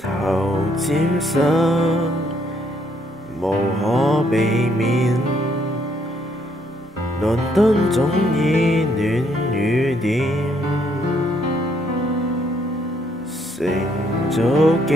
頭沾濕，無可避免。倫敦總依暖雨點，成早記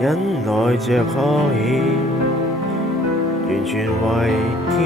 忍耐着可險，完全為見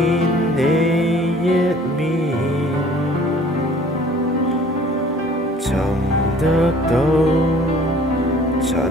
你一面，尋得到。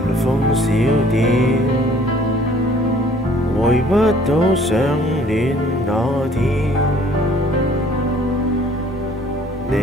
塵封小店，回不到相戀那天，寧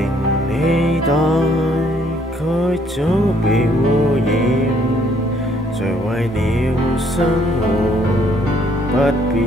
期待佢早被污染，誰為了生活不變，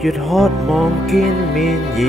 越渴望見面，然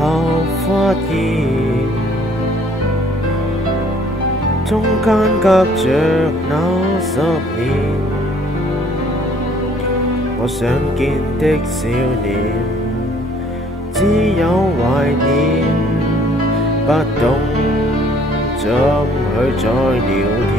後發現。中間隔着那十年，我想見的少年，只有懷念，不懂怎去再聊天。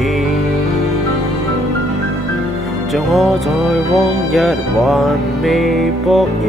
像我在往日還未搏贏，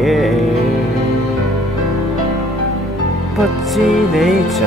不知你怎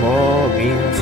么面前。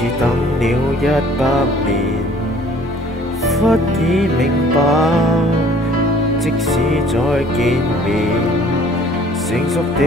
似等了一百年，忽已明白，即使再见面，成熟地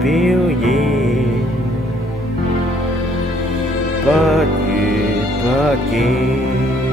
表演，不如不见。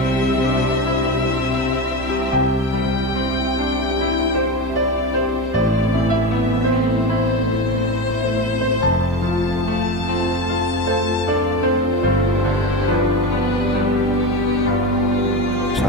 尋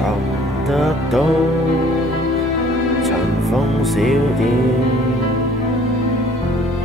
得到尘封小店，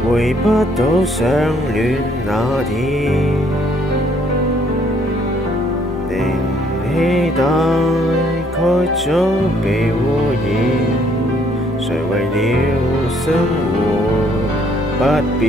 回不到相戀那天，寧期待蓋早被污染，誰為了生活不变。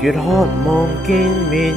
越渴望見面，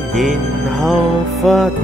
然後發現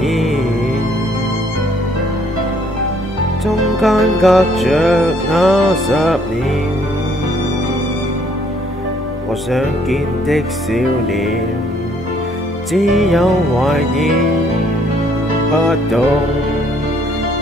中間隔着那十年，我想見的少年，只有懷念，不懂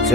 怎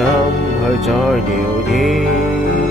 去再聊天。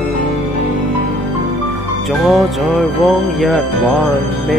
像我在往日還未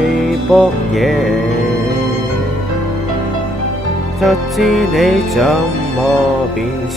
搏贏，不知你怎麼變遷，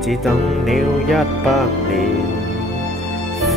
只等了一百年，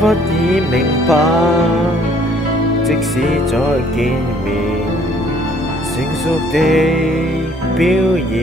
忽已明白，即使再見面，成熟地表演，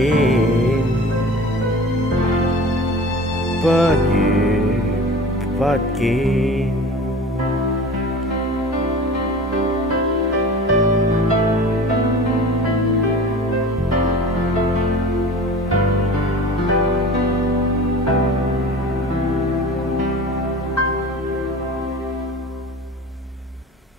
不如。不見。